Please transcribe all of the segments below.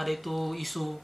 ada itu isu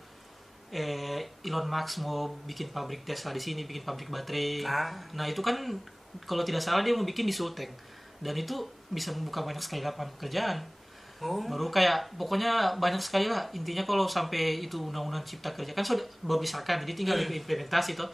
eh Elon Musk mau bikin pabrik Tesla di sini bikin pabrik baterai. Ah. nah itu kan kalau tidak salah dia mau bikin di Sulteng dan itu bisa membuka banyak sekali lapangan pekerjaan. Oh. baru kayak pokoknya banyak sekali lah. Intinya kalau sampai itu undang-undang cipta kerja kan sudah baru disahkan jadi tinggal implementasi toh.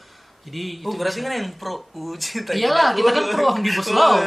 Jadi Oh itu berarti bisa- kan yang pro uh, cinta iyalah kita kan pro omnibus law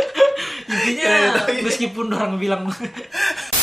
intinya Iya, iya. meskipun orang bilang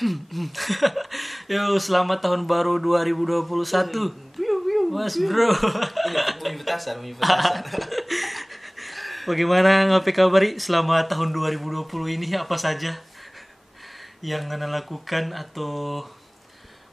yo selamat tahun baru 2021 mas bro. Bunyi petasan, bunyi petasan. bagaimana ngapain kabari? Selama tahun 2020 ini apa saja yang ngana lakukan atau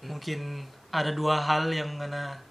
mungkin ada dua hal yang ngana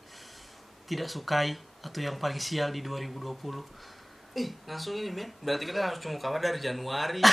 tidak sukai atau yang paling sial di 2020 Eh, langsung ini men. Berarti kita harus cuma kabar dari Januari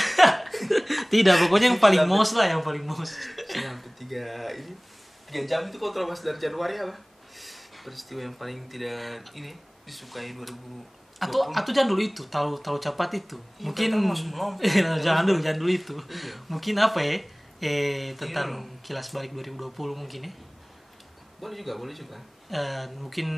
tidak pokoknya yang paling mos lah yang paling mos sampai tiga ini tiga jam itu kalau terlepas dari Januari apa? Peristiwa yang paling tidak ini disukai 2020. atau atau jangan dulu itu tahu tahu cepat itu Iya, mungkin. Eh, jangan dulu jangan dulu itu Iya. mungkin apa ya eh tentang Iya. kilas balik 2020 mungkin ya boleh juga, boleh juga. Eh, mungkin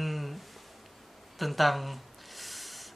tentang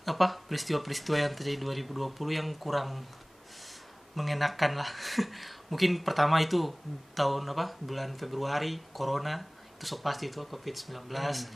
apa peristiwa-peristiwa yang terjadi 2020 yang kurang mengenakan lah mungkin pertama itu tahun apa bulan Februari corona itu so pasti itu covid 19 Hmm.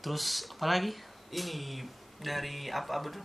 terus apa lagi Ini dari apa apa tuh?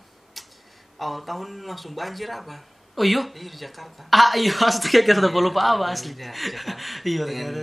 Awal tahun langsung banjir apa? oh iya Ini di Jakarta. ah iya astaga kita udah lupa apa asli Iya. Iya, ternyata.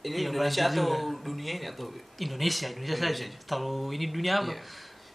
ini Iya, Indonesia atau juga. dunia ini atau Indonesia Indonesia saja Indonesia. kalau ini dunia apa Iya.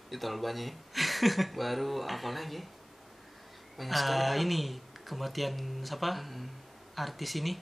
Itu terlalu banyak. Baru apa lagi? Banyak Ah, sekali. ini kematian siapa Hmm. artis ini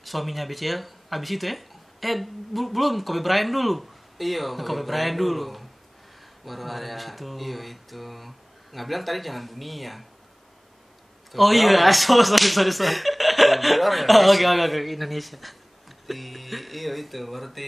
suaminya BCL abis itu ya eh bel- belum Kobe Bryant dulu Iya, Kobe Bryant dulu. Baru Baru ada itu. iya itu. Nggak bilang tadi jangan dunia. Kobe oh iya Bryant. sorry sorry sorry sorry Kobe Bryant. Oh, oke oke oke Indonesia Di- iya itu di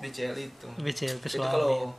BCL itu. BCL Itu kalau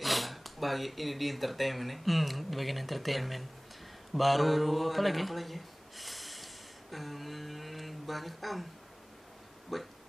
lah, bagi ini di entertainment ya. hmm bagian entertainment. Baru, apa ada lagi? Apa lagi? Hmm, banyak am.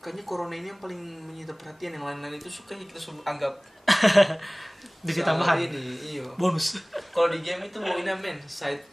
Kayaknya corona ini yang paling menyita perhatian yang lain-lain itu suka kita sebut anggap soal tambahan. Ini iya. Bonus. Kalau di game itu mau ini men side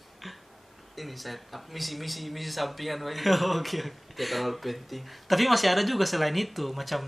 ini side apa, misi misi misi sampingan aja. Oke oke. Tidak terlalu penting. Tapi masih ada juga selain itu macam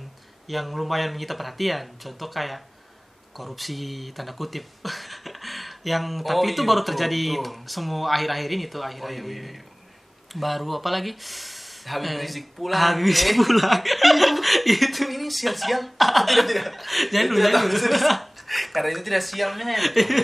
yang lumayan menyita perhatian. Contoh kayak korupsi tanda kutip. Yang Oh, tapi itu iya, baru terjadi betul. semua akhir-akhir ini tuh oh akhir-akhir iya, iya, ini. iya. baru apa lagi? Habib Eh, Rizik pulang Habib Rizik eh. pulang. Itu itu ini sial-sial. Tidak tidak Jangan dulu, jangan dulu. karena itu tidak sial men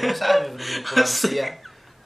masa Habib Rizik pulang sial.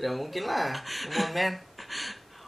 Tidak mungkin lah. On men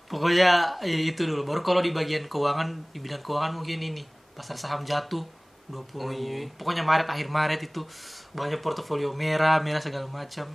pokoknya ya itu dulu. Baru kalau di bagian keuangan di bidang keuangan mungkin ini. Pasar saham jatuh. 20 Oh, iya. pokoknya Maret akhir Maret itu banyak portofolio merah merah segala macam.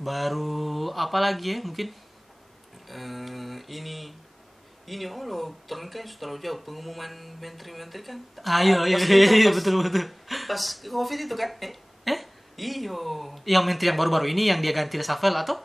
Baru apa lagi ya mungkin? Eh, ini ini oh lo kan sudah terlalu jauh. Pengumuman menteri-menteri kan? Ayo Pas iya itu, iya pas- betul betul. pas covid itu kan? Eh? Eh? Iyo. Yang menteri yang baru-baru ini yang dia ganti reshuffle atau?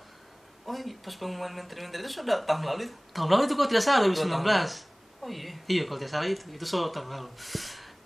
Oh iya, pas pengumuman menteri-menteri itu sudah tahun lalu itu? Tahun lalu itu kalau tidak salah Dua 2019 tahun lalu. oh iya. Iya kalau tidak salah itu. Itu so tahun lalu.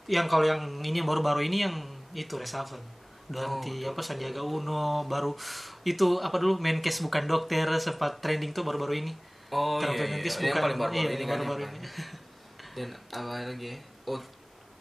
Yang kalau yang ini yang baru-baru ini yang itu reshuffle ganti Oh, apa Sandiaga Uno baru itu apa dulu Menkes bukan dokter sempat trending tuh baru-baru ini. Oh Kalau iya, iya. Menkes yang bukan. paling baru iya, ini yang kan baru-baru yang- ini. Dan apa lagi ya? oh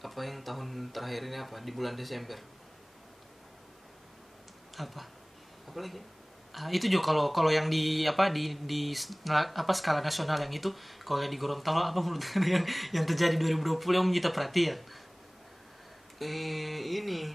apa yang tahun terakhir ini apa? Di bulan Desember. Apa? Apa lagi? Ah, itu juga kalau kalau yang di apa di di apa skala nasional yang itu kalau yang di Gorontalo apa menurut yang yang terjadi 2020 yang menyita perhatian eh ini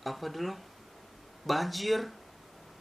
apa dulu banjir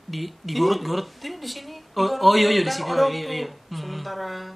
di di Gorut Gorut Ini di sini. Oh, oh, iya, iya, di sini. Oh, iya, iya. Hmm. Sementara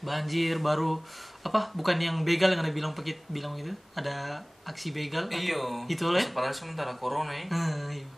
banjir baru apa bukan yang begal yang ada bilang pekit bilang itu ada aksi begal iyo. Itu ya? Padahal sementara corona ya. Hmm, iya.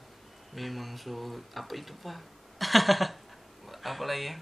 Memang so apa itu pak? apa lagi ya?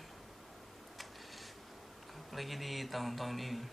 Apalagi di tahun-tahun ini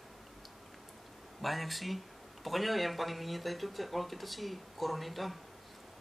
banyak sih. Pokoknya yang paling menyita itu kalau kita sih corona itu ah.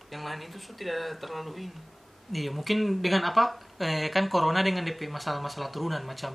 Yang lain itu so tidak terlalu ini. Iya, mungkin dengan apa? Eh, kan corona dengan DP masalah-masalah turunan macam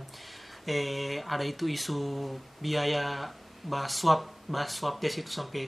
eh ada itu isu biaya bahas swab bahas swab tes itu sampai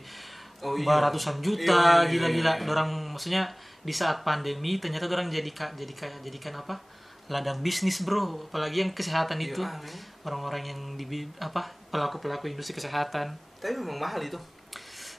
Oh, ratusan juta Iya, iya, iya, gila-gila iya. orang maksudnya di saat pandemi ternyata orang jadi ka- jadi kayak jadikan apa ladang bisnis bro apalagi yang kesehatan Iya, itu ah, orang-orang yang di apa pelaku-pelaku industri kesehatan Tapi memang mahal itu.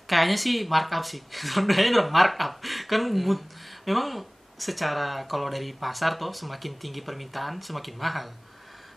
kayaknya sih markup sih sebenarnya udah markup kan Hmm. but- memang secara kalau dari pasar tuh semakin tinggi permintaan semakin mahal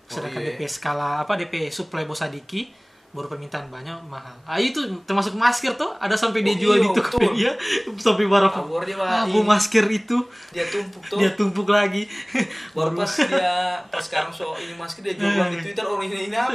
sedangkan iya. DP skala apa DP supply bosadiki baru permintaan banyak mahal ah itu termasuk masker tuh ada sampai dia Oh, jual iya, di. Tokopedia sampai berapa Pak. ah masker itu Dia tumpuk tuh. dia tumpuk lagi baru pas dia pas sekarang so ini masker dia jual di Twitter orang ini ini apa?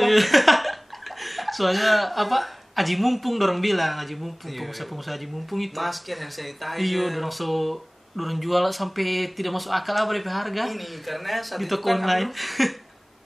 Soalnya apa Aji Mumpung dorong bilang Aji Mumpung Iya, pengusaha-pengusaha Aji Mumpung itu Masker yang sanitizer. Iya, dorong so dorong jual sampai tidak masuk akal apa DP harga Ini karena saat di toko kan online.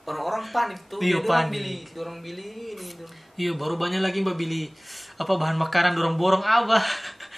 orang-orang panik tuh. Iya, orang panik. beli, orang beli ini tuh. Iya, baru banyak lagi mbak beli apa bahan makanan dorong borong apa.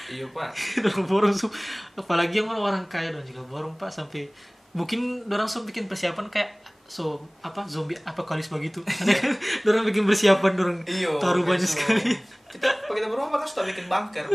Iya pak. dorong borong su. Apalagi yang orang-orang kaya dorong juga borong pak sampai mungkin dorong so bikin persiapan kayak so apa zombie apokalis begitu. Ada kan dorong bikin persiapan dorong taruh kayak banyak so. sekali. Kita kalau kita berumah kan suka bikin bunker.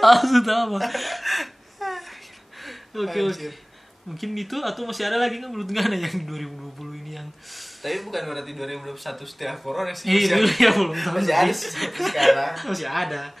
ah, sudah apa? Oke, oke. Mungkin itu atau masih ada lagi nggak menurut nggak ada yang di 2020 ini yang Tapi bukan berarti 2021 setelah corona sih. Iya, dulu ya belum tahu. masih ada sekarang. Masih ada.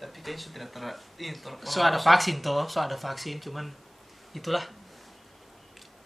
Tapi kayaknya sudah ter ini ter So ada vaksin toh, so ada vaksin, cuman itulah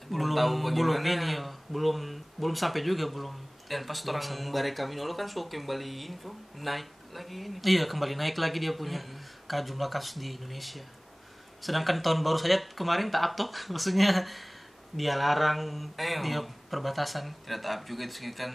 belum tahu belum, ini ya, belum belum sampai juga belum. Dan pas orang bare kami nolo kan so kembali ini tuh naik lagi ini. Iya kembali naik lagi dia punya Mm-mm. ka- jumlah kasus di Indonesia. Sedangkan tahun baru saja kemarin taat toh, maksudnya dia larang Eh, dia perbatasan. Tidak tahap juga itu kan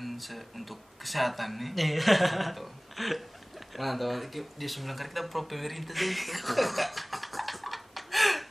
untuk kesehatan nih. Iya. Tuh. Nah, dia sembilan kali kita pro pemerintah tuh.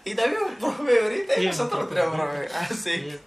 Ih, tapi pro pemerintah Iya, ya, terus tidak pro asik. Iya.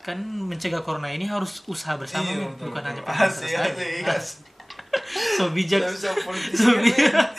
kan mencegah corona ini harus usaha bersama Iya, betul, bukan betul. hanya pemerintah Asik, saja. asik, asik. so bijak. So bijak.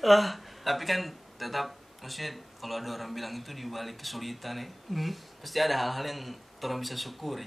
Ah, Tapi kan tetap maksudnya kalau ada orang bilang itu di balik kesulitan ya, hmm. pasti ada hal-hal yang orang bisa syukuri.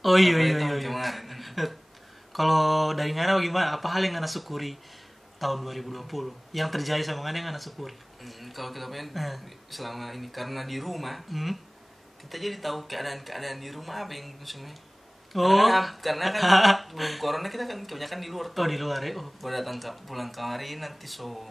oh iya iya iya, iya. Kemarin. Kalau dari Ngana bagaimana? Apa hal yang Ngana syukuri tahun 2020? Yang terjadi sama Ngana yang Ngana syukuri? Hmm, kalau kita pengen Eh. selama ini karena di rumah Hmm? kita jadi tahu keadaan-keadaan di rumah apa yang semuanya. Oh, Karena, karena kan belum corona kita kan kebanyakan di luar oh di luar ya? Oh. baru datang ke pulang kamari nanti so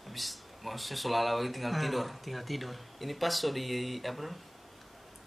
habis maksudnya so lagi tinggal Hmm, tidur Tinggal tidur. ini pas so di apa tuh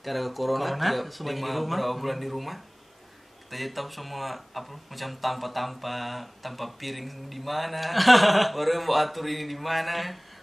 karena corona, Corona, lima di rumah. berapa Hmm. bulan di rumah jadi tahu semua apa macam tanpa tanpa tanpa piring di mana baru mau atur ini di mana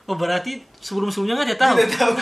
Oh berarti sebelum-sebelumnya nggak dia tahu? tidak tahu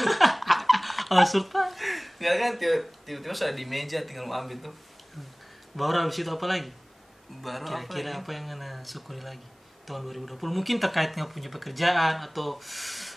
Absurd pak. tinggal kan tiba- tiba-tiba sudah di meja tinggal mau ambil tuh Baru habis itu apa lagi? baru Kira-kira apa, apa yang Ngana syukuri lagi tahun 2020? Mungkin terkait dengan punya pekerjaan atau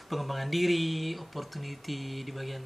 pengembangan diri, opportunity di bagian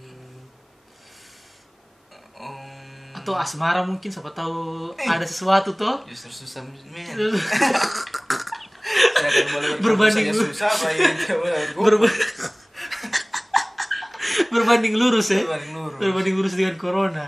atau asmara mungkin siapa tahu ada sesuatu tuh. Justru susah men. Berbanding susah Berba- berbanding lurus ya? Berbanding lurus. berbanding lurus dengan corona.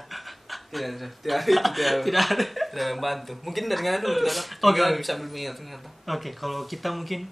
Tidak tidak tidak ada. Tidak tidak ada tidak membantu mungkin dari mana dulu kita Oke, oke. bisa ambil ternyata? Oke kalau kita mungkin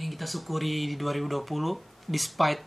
yang kita syukuri di 2020 despite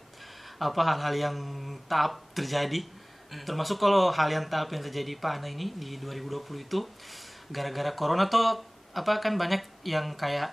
apa hal-hal yang tahap terjadi termasuk kalau hal yang tahap yang terjadi Pak Ana ini di 2020 itu gara-gara corona tuh apa kan banyak yang kayak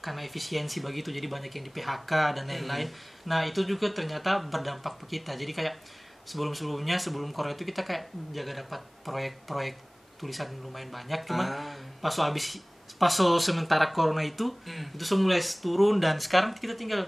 karena efisiensi begitu jadi banyak yang di PHK dan lain-lain nah itu juga ternyata berdampak ke kita jadi kayak sebelum-sebelumnya sebelum corona itu kita kayak jaga dapat proyek-proyek tulisan lumayan banyak cuman Ah. pas so habis pas so sementara corona itu Hmm. itu semua mulai turun dan sekarang kita tinggal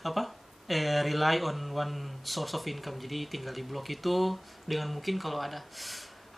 apa eh, rely on one source of income. Jadi tinggal di blog itu dengan mungkin kalau ada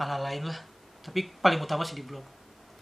hal-hal lain lah. Tapi paling utama sih di blog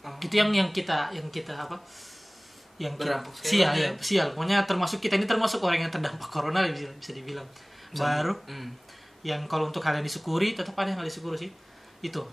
Oh. itu yang yang kita yang kita apa? Yang kita, sial ya. ya? sial. Pokoknya termasuk kita ini termasuk orang yang terdampak corona bisa bisa dibilang. Baru Hmm. yang kalau untuk hal yang disyukuri tetap ada yang hal disyukuri sih. Itu.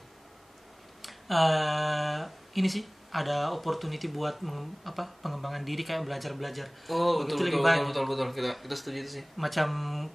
Eh ini sih ada opportunity buat meng- apa pengembangan diri kayak belajar belajar Oh betul lebih betul, banyak. betul betul betul kita kita setuju itu sih. macam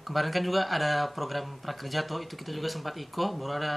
kemarin kan juga ada program prakerja toh itu kita juga sempat iko baru ada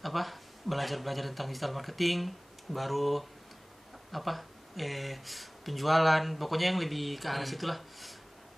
apa belajar belajar tentang digital marketing baru apa eh penjualan pokoknya yang lebih ke arah situlah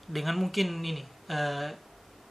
dengan mungkin ini eh,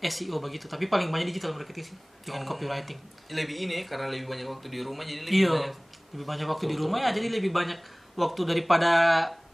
SEO begitu tapi paling banyak digital marketing sih dengan Oh. copywriting Lebih ini karena lebih banyak waktu di rumah jadi lebih iya banyak. Lebih banyak waktu di rumah ya jadi lebih banyak waktu daripada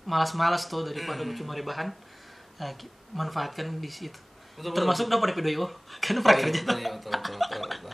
malas-malas tuh daripada Hmm. cuma rebahan Nah, manfaatkan di situ Betul, betul. termasuk dapat DP2 kan Iya, prakerja betul, iya, betul, betul, betul, betul.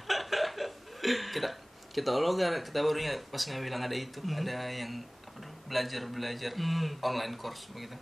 kita kita lo kita baru ingat pas nggak bilang ada itu Hmm. ada yang apa tuh, belajar belajar Hmm. online course begitu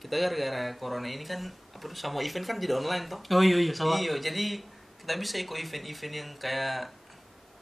kita gara-gara corona ini kan apa tuh sama event kan jadi online toh oh iya iya sama iya jadi kita bisa ikut event-event yang kayak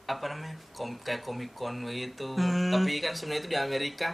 apa namanya kom kayak comic con begitu Hmm. tapi kan sebenarnya itu di Amerika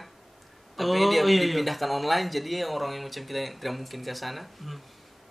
tapi Oh, dia iya, iya. dipindahkan online jadi yang orang yang macam kita yang tidak mungkin ke sana Hmm.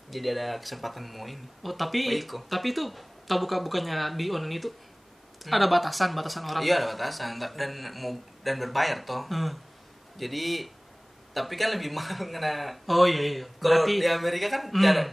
jadi ada kesempatan mau ini oh tapi Baiko. tapi itu tahu buka bukannya di online itu ada batasan batasan orang Hmm. iya ada batasan ta- dan mau dan berbayar toh Hmm. jadi tapi kan lebih mahal karena oh iya iya kalau berarti di Amerika kan Hmm. ada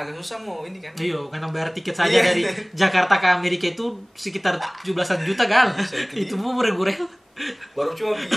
agak susah mau ini kan Iya, karena bayar tiket saja Iya. dari Jakarta ke Amerika itu sekitar 17-an juta kan. itu pun murah-murah. baru cuma ini.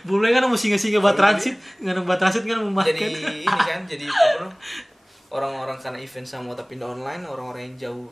Boleh kan mau singa-singa buat transit, nggak buat transit kan mau jadi ini kan jadi orang-orang karena event sama tapi pindah online orang-orang yang jauh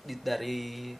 di, dari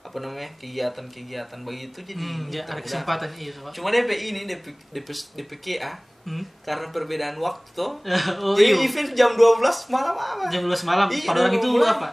apa namanya kegiatan-kegiatan begitu jadi Hmm, ya, ada kesempatan iya, Sobat. cuma DP ini DP, DP, DPKA Hmm. karena perbedaan waktu tuh oh, jadi iya. event jam 12 malam apa Jam 12 malam. Iya, Pada orang itu apa?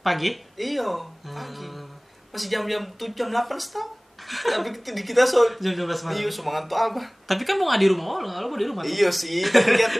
Pagi? iyo pagi Hmm. masih jam-jam 7 jam 8 setahun tapi di kita so Jam 12 malam. iyo semangat tuh apa Tapi kan mau nggak di rumah, oh, nggak mau di rumah. iyo sih tapi kan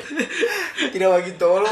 tidak bagi tolong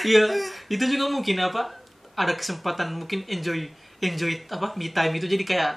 Iya, itu juga mungkin apa? Ada kesempatan mungkin enjoy enjoy apa me time itu jadi kayak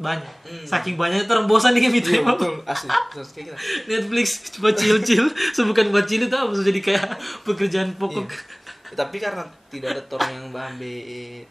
banyak. Hmm. Saking banyak itu orang bosan nih me iya betul. Asli. Kayak kita Netflix cuma chill chill, bukan buat chill itu apa? Jadi kayak pekerjaan pokok. Iya. tapi karena tidak ada orang yang babe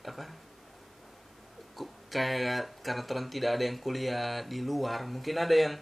apa? Kayak karena orang tidak ada yang kuliah di luar mungkin ada yang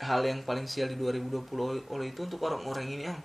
hal yang paling sial di 2020 oleh- oleh itu untuk orang-orang ini ah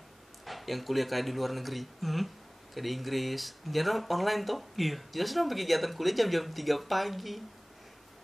yang kuliah kayak di luar negeri. Hmm, kayak di Inggris. Jangan online toh. Iya. jelas dong kegiatan kuliah jam-jam 3 pagi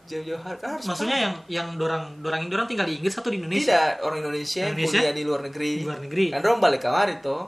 jam-jam hari harus Maksudnya yang yang dorang dorang dorang tinggal di Inggris atau di Indonesia? tidak orang Indonesia, yang Indonesia? kuliah di luar negeri Di luar negeri. kan orang balik kamari toh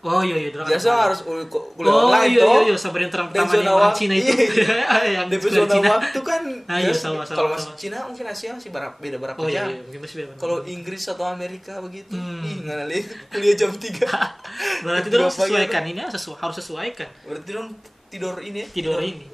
Oh iya iya dorang. dong harus ul- kuliah Oh online iya iya iya sabar yang terang pertama yang orang Cina itu. yang DP kuliah zona Cina. waktu kan Ah, iya, sama, sama, kalau masuk Cina mungkin Asia masih berapa beda berapa Oh iya jam iya mungkin masih beda. kalau Inggris atau Amerika begitu Hmm. ih nggak lihat kuliah jam 3 berarti dorang sesuaikan ini ah, harus sesuaikan berarti dong tidur ini ya tidur ini.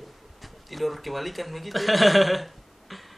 Tidur kebalikan begitu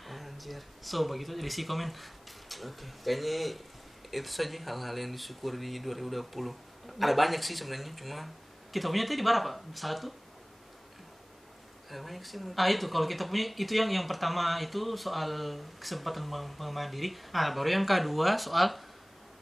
anjir So begitu jadi si komen. oke kayaknya itu saja hal-hal yang disyukur di 2020 ada banyak sih sebenarnya cuma Kita punya tadi berapa? Satu. ada banyak sih Ah itu kalau kita punya itu yang yang pertama itu soal kesempatan pengembangan diri. Ah baru yang kedua soal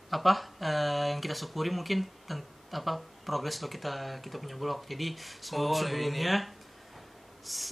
apa eh, yang kita syukuri mungkin ten- apa progres lo kita kita punya blog. Jadi sebelum Oh, sebelumnya s-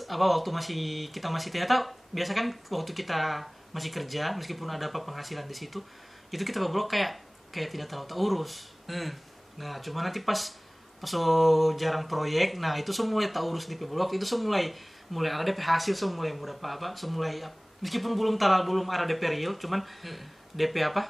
apa waktu masih kita masih ternyata biasa kan waktu kita masih kerja meskipun ada apa penghasilan di situ itu kita blog kayak kayak tidak terlalu terurus. hmm. Nah, cuma nanti pas pas so jarang proyek, nah itu semua mulai tak urus DP blog, itu semua mulai mulai ada DP hasil, semua mulai mudah apa apa, semua mulai meskipun belum terlalu belum ada DP real, cuman Hmm. DP apa?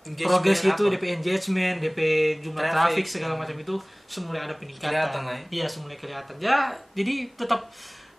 Progres gitu, apa? DP engagement, DP jumlah Traffic. traffic segala macam itu semua mulai ada peningkatan. Kelihatan lah ya. Iya, semua mulai kelihatan. Ya, jadi tetap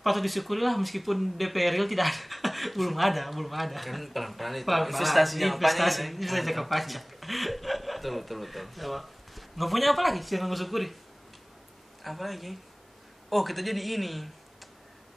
patut disyukuri lah meskipun DP real tidak ada. belum ada, belum ada. kan pelan-pelan itu investasi yang investasi, panjang investasi jangka panjang. betul betul betul Apa? Nggak punya apa lagi sih yang syukuri? apa lagi oh kita jadi ini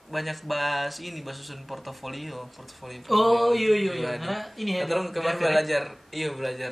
banyak bahas ini bahas susun portofolio portofolio Oh portofolio. iya iya iya. Iya, Karena ini ya. Orang kemarin belajar iya belajar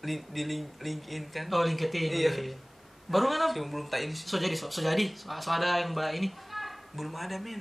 link, di link LinkedIn kan Oh LinkedIn. Iya. Iya. Baru kan apa? Cuma belum tak ini sih So jadi so, so jadi so, so ada yang mbak ini. belum ada men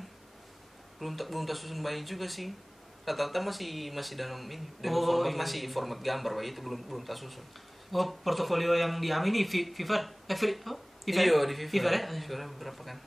belum tak belum tak susun bayi juga sih rata-rata masih masih dalam ini dalam Oh, format iya, masih iya. format gambar bayi itu belum belum tak susun Oh portofolio yang di ini Fiverr. Eh oh, Fiverr. iya di Fiverr Fiverr ya. Beberapa kan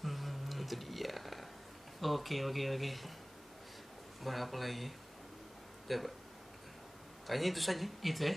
Hmm. itu dia Oke oke oke. berapa lagi coba kayaknya itu saja Itu ya.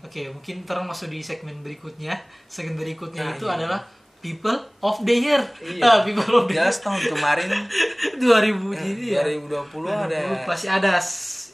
Oke, mungkin terus masuk di segmen berikutnya. Segmen berikutnya Nah, itu iya. adalah People of the Year. Iya. Ah, People of the Year jelas tahun kemarin 2000 ini ya. 2020 ada pasti ada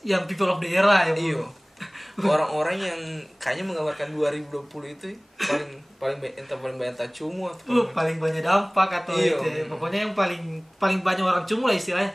yang People of the Year lah yang iyo orang-orang yang kayaknya menggambarkan 2020 itu paling paling entah paling banyak tak cumu atau Uh, paling banyak dampak atau Iya. itu ya. pokoknya yang paling paling banyak orang cumu lah istilahnya.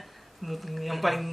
Yang paling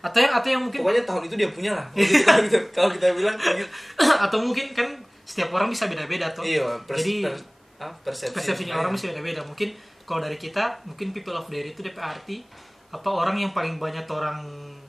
atau yang atau yang mungkin pokoknya tahun itu dia punya lah. Kalau kita kalau kita bilang atau mungkin kan setiap orang bisa beda-beda tuh. Iya pers- jadi pers- ah, persepsi persepsinya orang bisa beda-beda. Mungkin kalau dari kita mungkin people of year itu DP arti apa orang yang paling banyak orang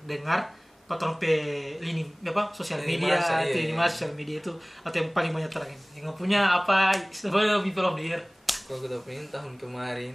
dengar patron pe lini apa sosial Lini media itu iya, lini iya. masa sosial media itu atau yang paling banyak terangin. Yang punya apa apa people of the year. kalau kita pengen tahun kemarin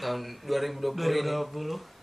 tahun 2020 ini. 2020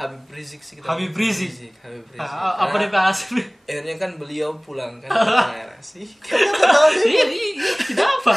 Habib Rizik sih kita Habib. Rizik. Habib Rizik Ah, apa Karena DP asli akhirnya kan beliau pulang kan. Ke daerah sih tak tahu sih? Iya, iya, iya, tidak apa.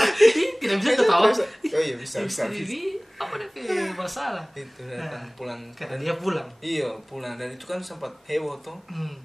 Tidak bisa ketawa. oh iya bisa bisa, bisa. Apa DP masalah itu datang Nah, pulang. karena dia pulang. Iya pulang. Dan itu kan sempat heboh tuh. Hmm.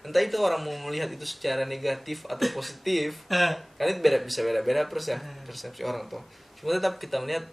Entah itu orang mau melihat itu secara negatif atau positif. Eh, karena itu beda bisa beda beda persepsi Hmm. persepsi orang tuh. Cuma tetap kita melihat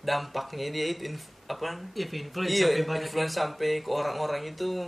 dampaknya dia itu inf- apa iya influence iya sampai banyak. influence sampai ke orang-orang itu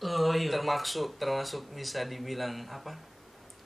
oh iya. termasuk termasuk bisa dibilang apa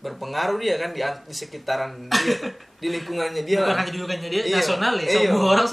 berpengaruh dia kan di, di sekitaran dia di lingkungannya dia bukan hanya di lingkungannya dia Iya, nasional ya iya. semua orang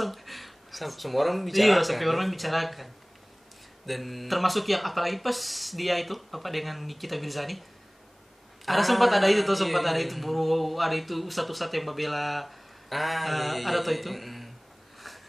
Sam- semua orang iya bicara sampai orang bicarakan dan termasuk yang apalagi pas dia itu apa dengan Nikita Mirzani ada Ah, sempat ada itu tuh iya, sempat iya, ada iya. itu buru ada itu ustadz-ustadz yang membela ah, Ah, iya, iya, ada iya, tuh iya, itu.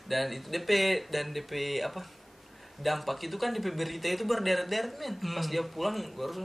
dan itu DP dan DP apa dampak itu kan DP berita itu berderet-deret men Hmm. pas dia pulang gua harus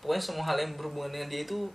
pokoknya semua hal yang berhubungan dengan dia itu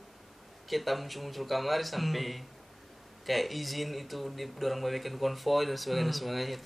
kita muncul-muncul kamar sampai Hmm. kayak izin itu di dorong bagikan konvoy dan sebagainya Hmm. sebagainya.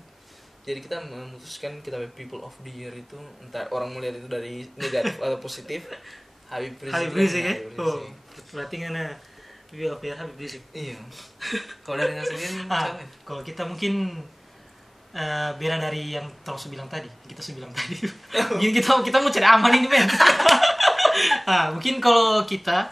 Jadi kita memutuskan kita people of the year itu entah orang melihat itu dari negatif atau positif Habib Rizik Habib Rizik ya oh berarti kan ya Habib Habib Rizik. Iya. Kalau dari nggak sendiri ah kalau kita mungkin eh, beda dari yang terus bilang tadi. Kita sudah bilang tadi. Mungkin kita kita mau cari aman ini men. Ah mungkin kalau kita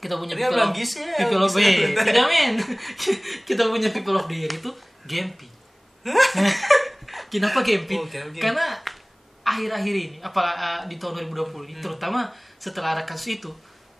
kita punya Dia people of, ya, people of gis. tidak men kita punya people of the year itu Gempi kenapa Gempi? Oh, Gempi? karena akhir-akhir ini apa eh, di tahun 2020 Hmm. ini terutama setelah ada kasus itu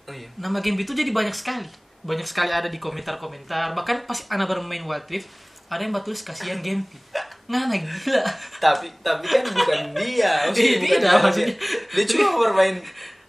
oh iya. nama game itu jadi banyak sekali. Banyak sekali ada di komentar-komentar. Bahkan pas anak bermain Wild Rift ada yang batulis kasihan Gempi. Ngana gila. Tapi tapi kan bukan dia. Maksudnya Iya, bukan tidak, dia. dia cuma bermain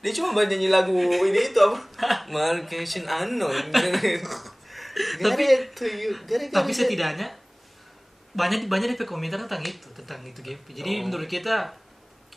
dia cuma main nyanyi lagu ini itu apa? Marcation Unknown. Tapi- to you gara-gara tapi setidaknya banyak banyak DP komentar tentang itu tentang itu Gempi jadi Oh. menurut kita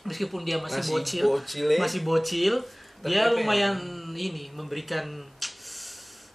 meskipun dia masih, Masih bocil, bocil ya. masih bocil Tapi dia ya? lumayan ini memberikan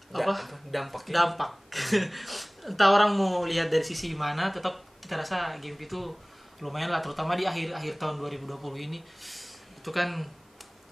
Da- apa? dampaknya dampak entah orang mau lihat dari sisi mana tetap kita rasa game itu lumayan lah terutama di akhir akhir tahun 2020 ini. Itu kan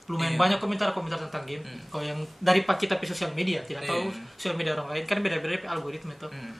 lumayan Iya. banyak komentar-komentar tentang game. Hmm. kalau yang dari pak kita di sosial media tidak tahu Iya. sosial media orang lain kan beda-beda algoritma itu. Hmm.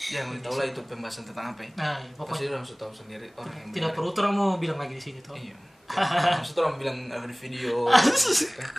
ya nggak tahu lah itu pembahasan tentang apa ya. Nah ya, pasti pokoknya orang sudah tahu sendiri orang yang tidak perlu orang mau bilang lagi di sini tuh iya. Maksud orang bilang ada di video kan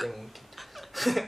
ya mungkin.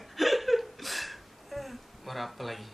Berapa lagi?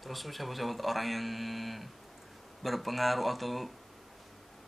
Terus siapa siapa orang yang berpengaruh atau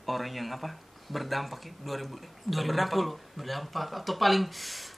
orang yang apa berdampak ya 2000 eh, berdampak. 2020 berdampak. Atau paling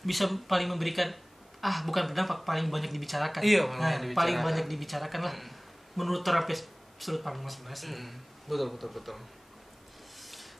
bisa paling memberikan ah bukan berdampak paling banyak dibicarakan. Iya, paling Nah, banyak dibicarakan. paling banyak dibicarakan lah. Hmm. menurut terapis sudut pandang masing-masing. Mm, betul betul betul.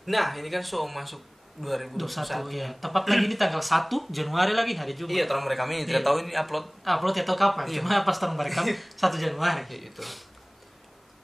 Nah ini kan show masuk 2021 21 ya tepat lagi di tanggal 1 Januari lagi hari Jumat. Iya terang mereka ini tidak Iya. tahu ini upload. Upload ya tahu kapan? Iya. cuma pas tahun mereka 1 Januari. Kayak gitu.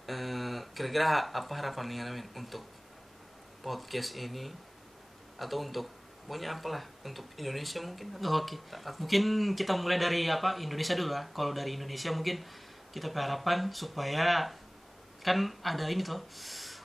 Eh, kira-kira apa harapan nih Alamin untuk podcast ini atau untuk pokoknya apalah untuk Indonesia mungkin atau Oh, Oke. atau- Mungkin kita mulai dari apa Indonesia dulu lah. Kalau dari Indonesia mungkin kita berharapan supaya kan ada ini tuh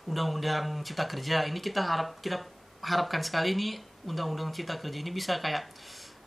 undang-undang cipta kerja. Ini kita harap kita harapkan sekali ini undang-undang cipta kerja ini bisa kayak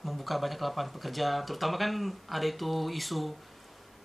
membuka banyak lapangan pekerjaan. Terutama kan ada itu isu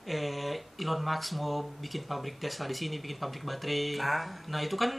eh, Elon Musk mau bikin pabrik Tesla di sini, bikin pabrik baterai. ah Nah itu kan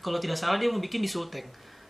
kalau tidak salah dia mau bikin di Sulteng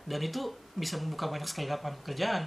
dan itu bisa membuka banyak sekali lapangan pekerjaan.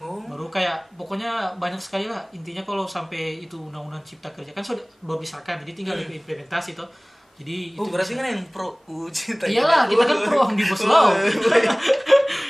oh Baru kayak pokoknya banyak sekali lah intinya kalau sampai itu undang-undang cipta kerja kan sudah baru disahkan jadi tinggal implementasi tuh. Jadi oh itu berarti bisa- kan yang pro uh, Iyalah, kita kan pro omnibus law.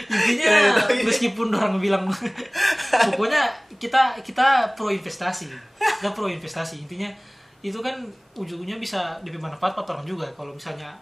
Intinya Iya, iya, meskipun orang bilang pokoknya kita kita pro investasi. Kita pro investasi. Intinya itu kan ujungnya bisa DP manfaat buat orang juga kalau misalnya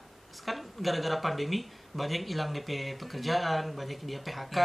kan gara-gara pandemi banyak hilang DP pekerjaan, banyak dia PHK.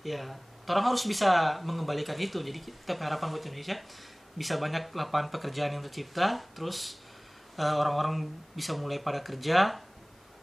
Ya, orang harus bisa mengembalikan itu. Jadi kita harapan buat Indonesia bisa banyak lapangan pekerjaan yang tercipta, terus eh, orang-orang bisa mulai pada kerja,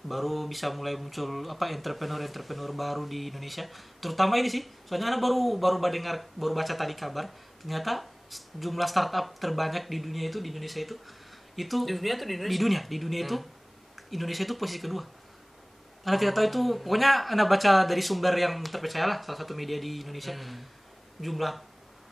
baru bisa mulai muncul apa entrepreneur-entrepreneur baru di Indonesia terutama ini sih soalnya anak baru baru dengar baru baca tadi kabar ternyata jumlah startup terbanyak di dunia itu di Indonesia itu itu di dunia tuh di Indonesia di dunia di dunia itu Indonesia itu posisi kedua. Anak tidak tahu itu pokoknya anak baca dari sumber yang terpercaya lah salah satu media di Indonesia. Hmm. jumlah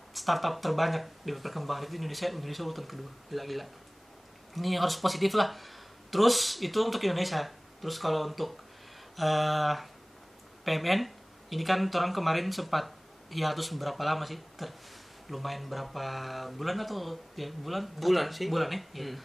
startup terbanyak di perkembangan itu Indonesia Indonesia urutan kedua. Gila-gila. Ini harus positif lah. Terus itu untuk Indonesia. Terus kalau untuk eh, PMN ini kan orang kemarin sempat hiatus berapa lama sih? Ter lumayan berapa bulan atau ya bulan? Bulan sih. bulan ya? Iya. Hmm.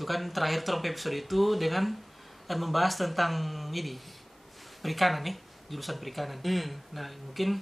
Itu kan terakhir terang episode itu dengan eh, membahas tentang ini perikanan nih jurusan perikanan Hmm. Nah, mungkin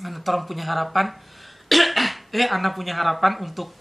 anak orang punya harapan eh anak punya harapan untuk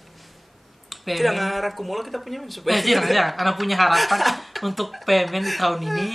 Tidak PMN. ngarah kumula kita punya supaya Eh, jangan, jangan. Anak punya harapan untuk PMN di tahun ini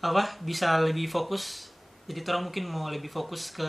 apa bisa lebih fokus. Jadi orang mungkin mau lebih fokus ke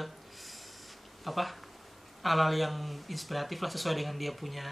apa hal-hal yang inspiratif lah sesuai dengan dia punya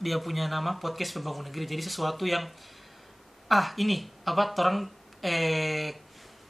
dia punya nama podcast pembangun negeri. Jadi sesuatu yang ah ini apa orang eh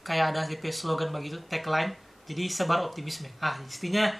kayak ada slogan begitu tagline. Jadi sebar optimisme. Ah istinya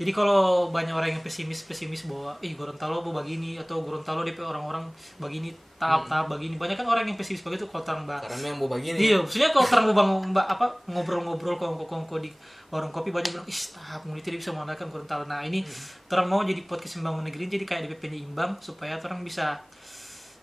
jadi kalau banyak orang yang pesimis pesimis bahwa ih Gorontalo mau begini atau Gorontalo DP orang-orang begini tahap-tahap begini banyak kan orang yang pesimis begitu kalau orang mbak karena yang mau begini Iya, maksudnya kalau terang bangun mbak apa ngobrol-ngobrol kongko-kongko di warung kopi banyak bilang, ih tahap ini tidak bisa mengandalkan Gorontalo. Nah ini terang mau jadi podcast membangun negeri jadi kayak DP penyeimbang supaya terang bisa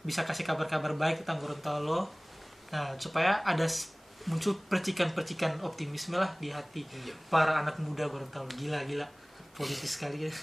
bisa kasih kabar-kabar baik tentang Gorontalo. Nah supaya ada muncul percikan-percikan optimisme lah di hati Iya. para anak muda Gorontalo. Gila gila politis sekali ya.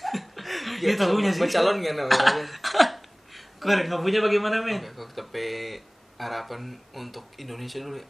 Ya, Dia tahunya sih. Mencalon kan namanya. Keren, nggak punya bagaimana men? Kita pe harapan untuk Indonesia dulu ya.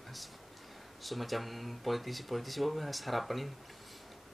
Semacam politisi-politisi apa bahas harapan ini.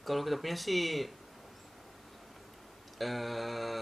Kalau kita punya sih eh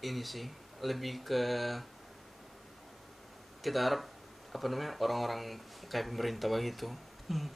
ini sih lebih ke kita harap apa namanya orang-orang kayak pemerintah begitu Hmm.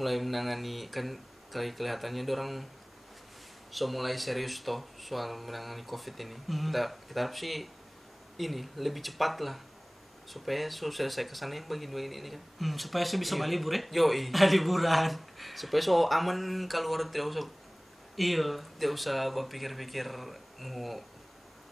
mulai menangani kan kali kelihatannya orang so mulai serius toh soal menangani covid ini Hmm. kita kita harap sih ini lebih cepat lah supaya so selesai ke sana yang begini-begini ini kan Hmm, supaya saya bisa Iya. libur ya. yo liburan. supaya so aman keluar tidak usah Iya. tidak usah berpikir-pikir mau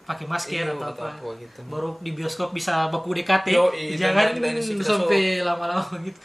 pakai masker Iya, atau atau apa. apa gitu. Baru di bioskop bisa baku DKT. Yoi, Jangan kita ini sampai lama-lama gitu.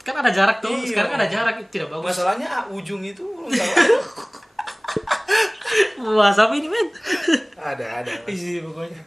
Kan ada jarak tuh. Iya. Sekarang ada jarak tidak bagus. masalahnya ah, ujung itu Wah, siapa ini men? ada ada. Isi pokoknya.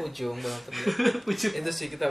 Ujung banget Ujung itu sih kita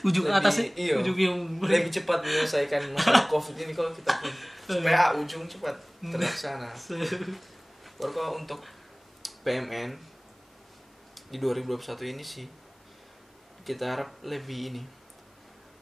ujung Lebih- atas sih. iya. Ujung yang lebih cepat menyelesaikan masalah covid ini kalau kita pun supaya ah, ujung cepat Hmm. terlaksana baru kalau untuk PMN di 2021 ini sih kita harap lebih ini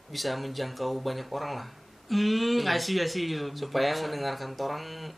bisa menjangkau banyak orang lah Hmm, Iya. I see, I see. supaya yang mendengarkan orang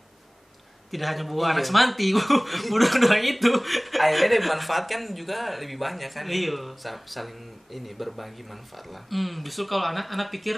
tidak hanya bawa Iya. anak semanti, doang itu. akhirnya dimanfaatkan juga lebih banyak kan Iya. Sa- saling ini berbagi manfaat lah Hmm, justru kalau anak anak pikir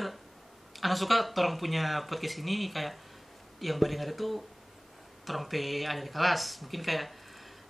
anak suka orang punya podcast ini kayak yang mendengar itu orang P ada di kelas mungkin kayak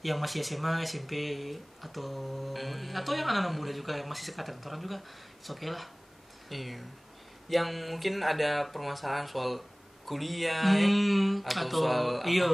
yang masih SMA SMP atau Hmm. atau yang anak-anak muda juga yang masih sekatan orang juga oke lah iya yang mungkin ada permasalahan soal kuliah ya. Hmm, atau atau, soal iya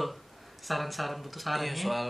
saran-saran butuh saran Iya, ya. soal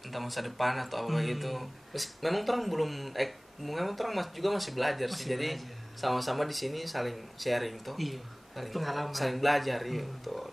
entah masa depan atau apa Hmm. gitu Mes- memang terang belum eh memang terang mas juga masih belajar sih Masih jadi belajar. sama-sama di sini saling sharing tuh Iya. saling Pengalaman. saling belajar iya Hmm. betul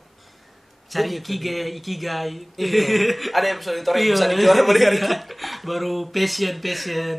Cari ikigai, ikigai. Iya. ada episode itu yang Iya. bisa dijual sama dia Baru passion, passion.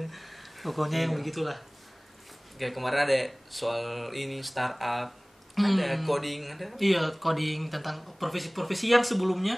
Pokoknya yang Iya. begitulah. kayak kemarin ada soal ini startup ada Hmm. coding ada Iya, coding tentang profesi-profesi yang sebelumnya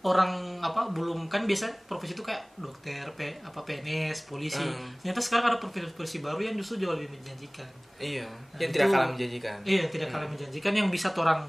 orang apa belum kan biasa profesi itu kayak dokter, P, apa PNS, polisi. Hmm. Ternyata sekarang ada profesi-profesi baru yang justru jauh lebih menjanjikan. iya Nah, yang itu- tidak kalah menjanjikan Iya, tidak kalah menjanjikan yang bisa orang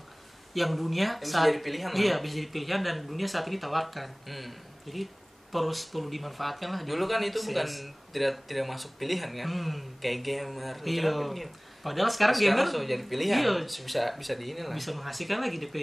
yang dunia Yang bisa jadi pilihan lah. Iya, bisa jadi pilihan dan dunia saat ini tawarkan. Hmm. Jadi terus perlu dimanfaatkan lah. dulu kan itu Sales. bukan tidak tidak masuk pilihan kan Hmm. kayak gamer Iya. gitu? Padahal sekarang, sekarang gamer jadi pilihan Iya, bisa bisa di ini lah bisa menghasilkan lagi DP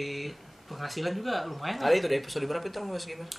penghasilan juga lumayan. lah. ada itu di episode berapa itu bahas gamer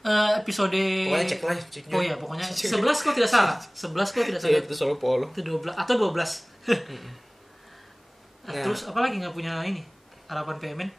Eh, episode pokoknya cek lah ceknya Oh iya, pokoknya 11 kok tidak salah. 11 kok tidak Iya, salah. itu solo polo Itu 12 atau 12. Nah, Nah. Terus apa lagi nggak punya ini? Harapan PMN?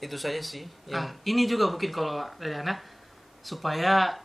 itu saja sih yang Nah, ini juga mungkin kalau dari anak supaya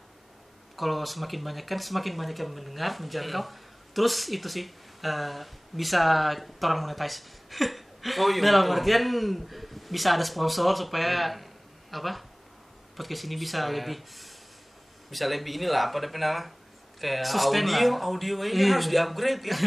kalau semakin banyak kan semakin banyak yang mendengar, menjangkau. Hmm. Terus itu sih eh, bisa orang monetize. oh iya Dalam betul. artian bisa ada sponsor supaya apa? Podcast ini bisa Supaya lebih bisa lebih inilah apa ada nama kayak Sustain audio lah. audio ini Iya. harus di upgrade ya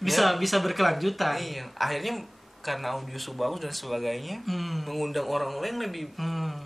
bisa bisa berkelanjutan. iya akhirnya karena audio bagus dan sebagainya Hmm. mengundang orang lain lebih Hmm.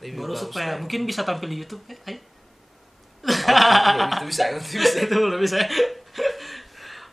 lebih Baru bagus supaya lagi. mungkin bisa tampil di YouTube. Eh, ayo. Ya, itu bisa itu bisa itu belum bisa.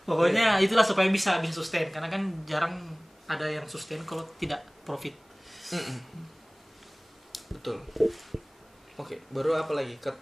Pokoknya itulah supaya bisa bisa sustain karena kan jarang ada yang sustain kalau tidak profit. Mm-mm. betul oke baru apa lagi Kat-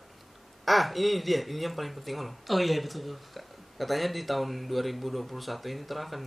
ah ini dia ini yang paling penting loh Oh iya betul betul. katanya di tahun 2021 ini terang akan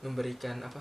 memberikan apa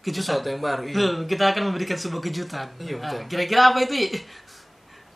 Kejutan. sesuatu yang baru iya. Kita akan memberikan sebuah kejutan. Iya, betul. Nah, kira-kira apa itu?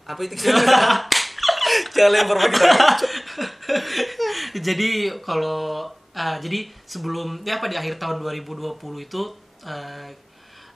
Apa itu jangan lempar pakai. jadi kalau ah, jadi sebelum ya apa di akhir tahun 2020 itu eh,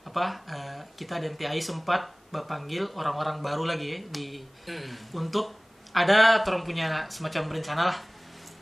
apa eh, kita dan TAI sempat panggil orang-orang baru lagi ya di Hmm. untuk ada orang punya semacam rencana lah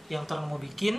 yang orang mau bikin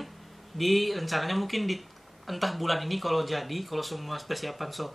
di rencananya mungkin di entah bulan ini kalau jadi kalau semua persiapan so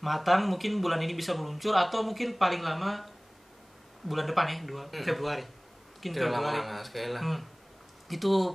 matang mungkin bulan ini bisa meluncur atau mungkin paling lama bulan depan ya 2 Hmm. Februari mungkin tidak Februari lama-lama sekali lah Hmm. Itu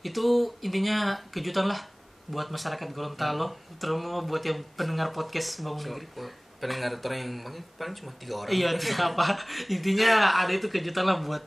itu intinya kejutan lah buat masyarakat Gorontalo terutama buat yang pendengar podcast bangun negeri. Pendengar orang yang paling paling cuma tiga orang. Iya apa. Intinya ada itu kejutan lah buat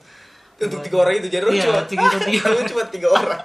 untuk buat- tiga orang itu jadi Iya, cuma tiga- tiga- orang. Cuma tiga orang.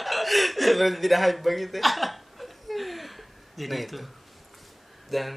Sebenarnya tidak hype banget ya jadi Nah, itu. itu. dan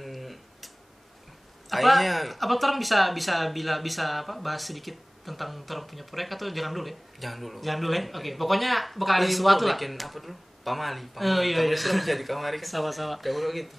apa kayaknya apa orang bisa bisa bila bisa apa bahas sedikit tentang orang punya proyek atau jangan dulu ya? Jangan dulu. Jangan dulu ya? Oke pokoknya bakal ada sesuatu lah. bikin apa dulu? Pamali Oh, pamali iya, iya. Pamali jadi kamari kan? Sama-sama. Dulu gitu.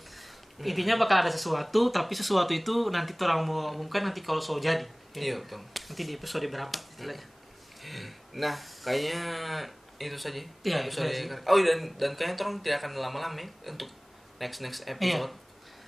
Intinya bakal ada sesuatu tapi sesuatu itu nanti orang mau umumkan nanti kalau so jadi. Iya betul. Nanti di episode berapa istilahnya. Nah kayaknya itu saja. Iya, episode itu saja. oh dan dan kayaknya orang tidak akan lama-lama ya untuk next next episode.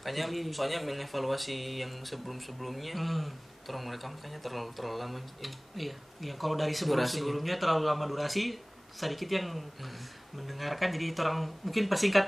Kayaknya Jadi- soalnya mengevaluasi yang sebelum sebelumnya hmm. Orang merekam kayaknya terlalu terlalu lama ini Iya, yang kalau dari sebelum sebelumnya terlalu lama durasi, sedikit yang Hmm. mendengarkan jadi orang mungkin persingkat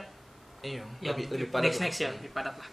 iya yang lebih lebih padat next next ya, lebih padat lah.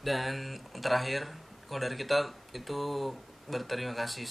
dan terakhir kalau dari kita itu berterima kasih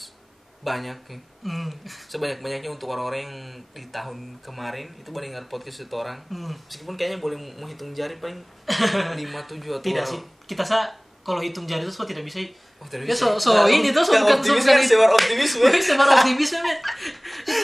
banyak ya. Hmm. sebanyak banyaknya untuk orang-orang yang di tahun kemarin itu mendengar podcast itu orang Hmm. meskipun kayaknya boleh mau hitung jari paling lima tujuh atau Tidak sih, kita sa kalau hitung jari itu so tidak bisa. Oh, tidak Ya, so- so ini tuh, so bukan- optimis bukan kan sebar optimis men. Wih, sebar optimisme men.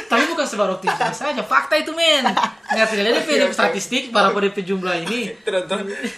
Tapi bukan sebar optimisme saja, fakta itu men. Kalian Oke, dari oke. statistik para PDP jumlah ini. Terus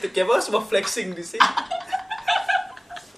kayak apa semua flexing di sini.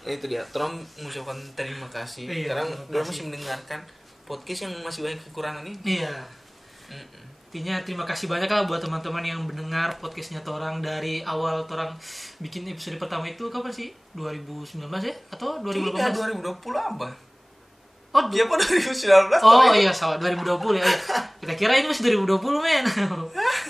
Ya, itu dia. Trump mengucapkan terima kasih Iya, karena dia masih mendengarkan podcast yang masih banyak kekurangan ini. Iya. Mm-mm. Intinya terima kasih banyak lah buat teman-teman yang mendengar podcastnya Torang dari awal Torang bikin episode pertama itu kapan sih? 2019 ya? Atau Tidak, 2018? 2020 apa? Oh, Dia apa 2019? oh iya salah 2020 ya. Kita kira ini masih 2020 men.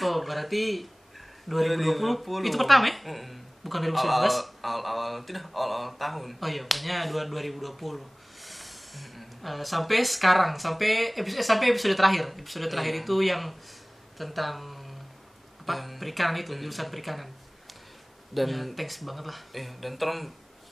oh berarti 2020. Itu pertama ya? Mm-mm. Bukan awal 2019. awal awal tidak awal awal tahun Oh iya, pokoknya dua- 2020. Eh, sampai sekarang, sampai episode sampai episode terakhir. Episode terakhir Iya. itu yang tentang apa? Yang- perikanan itu, jurusan perikanan. dan ya, thanks banget lah. Iya, dan Tron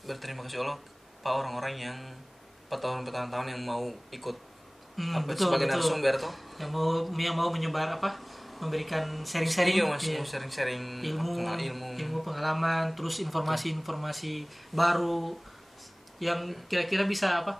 berterima kasih Allah pak orang-orang yang empat tahun bertahun-tahun yang mau ikut Hmm, apa betul, sebagai betul. narasumber tuh Yang mau yang mau menyebar apa? Memberikan sharing-sharing iya mas iya. sharing-sharing ilmu, ilmu ilmu pengalaman, terus informasi-informasi baru yang kira-kira bisa apa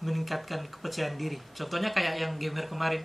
meningkatkan kepercayaan diri. Contohnya kayak yang gamer kemarin,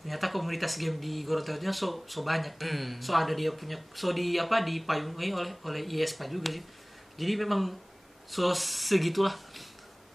ternyata komunitas game di Gorontalo so so banyak. Hmm. So ada dia punya, so di apa dipayungi oleh oleh ISPA juga sih. Jadi memang so segitulah.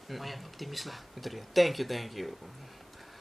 Lumayan optimis lah. itu dia thank you thank you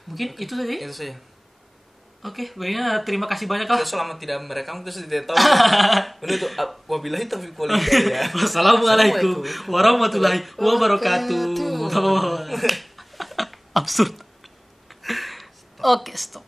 Mungkin itu saja. itu saja Oke, baiknya terima kasih banyak lah. Kita selama tidak merekam terus tidak tahu Udah tuh ah, wabillahi taufiq wal hidayah. Wassalamualaikum warahmatullahi wabarakatuh. Absurd. Oke, stop.